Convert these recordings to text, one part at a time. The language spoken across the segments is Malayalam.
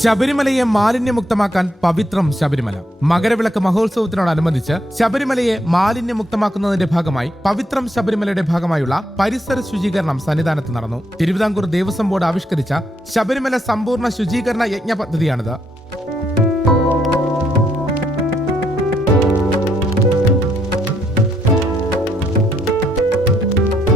ശബരിമലയെ മാലിന്യമുക്തമാക്കാൻ പവിത്രം ശബരിമല. മകരവിളക്ക് മഹോത്സവത്തിനോടനുബന്ധിച്ച് ശബരിമലയെ മാലിന്യമുക്തമാക്കുന്നതിന്റെ ഭാഗമായി പവിത്രം ശബരിമലയുടെ ഭാഗമായുള്ള പരിസര ശുചീകരണം സന്നിധാനത്ത് നടന്നു. തിരുവിതാംകൂർ ദേവസ്വം ബോർഡ് ആവിഷ്കരിച്ച ശബരിമല സമ്പൂർണ ശുചീകരണ യജ്ഞ പദ്ധതിയാണിത്.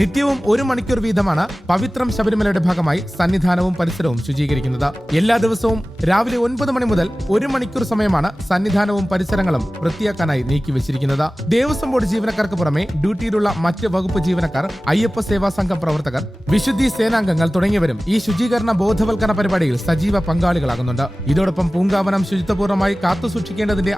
നിത്യവും ഒരു മണിക്കൂർ വീതമാണ് പവിത്രം ശബരിമലയുടെ ഭാഗമായി സന്നിധാനവും പരിസരവും ശുചീകരിക്കുന്നത്. എല്ലാ ദിവസവും രാവിലെ ഒൻപത് മണി മുതൽ ഒരു മണിക്കൂർ സമയമാണ് സന്നിധാനവും പരിസരങ്ങളും വൃത്തിയാക്കാനായി നീക്കിവച്ചിരിക്കുന്നത് ദേവസ്വം ബോർഡ് ജീവനക്കാർക്ക് പുറമെ ഡ്യൂട്ടിയിലുള്ള മറ്റ് വകുപ്പ് ജീവനക്കാർ അയ്യപ്പ സേവാ സംഘം പ്രവർത്തകർ വിശുദ്ധി സേനാംഗങ്ങൾ തുടങ്ങിയവരും ഈ ശുചീകരണ ബോധവൽക്കരണ പരിപാടിയിൽ സജീവ പങ്കാളികളാകുന്നുണ്ട്. ഇതോടൊപ്പം പൂങ്കാവനം ശുചിത്വപൂർണമായി കാത്തുസൂക്ഷിക്കേണ്ടതിന്റെ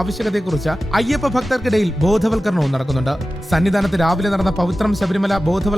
ആവശ്യകതയെക്കുറിച്ച് അയ്യപ്പ ഭക്തർക്കിടയിൽ ബോധവൽക്കരണവും നടക്കുന്നുണ്ട്. സന്നിധാനത്ത് രാവിലെ നടന്ന പവിത്രം ശബരിമല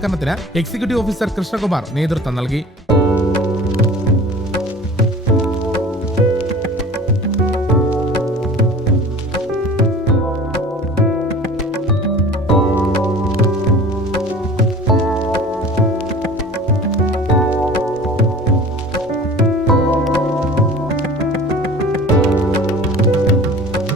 ബോധവൽക്കരണത്തിന് എക്സിക്യൂട്ടീവ് ഓഫീസർ കൃഷ്ണകുമാർ നേതൃത്വം നൽകി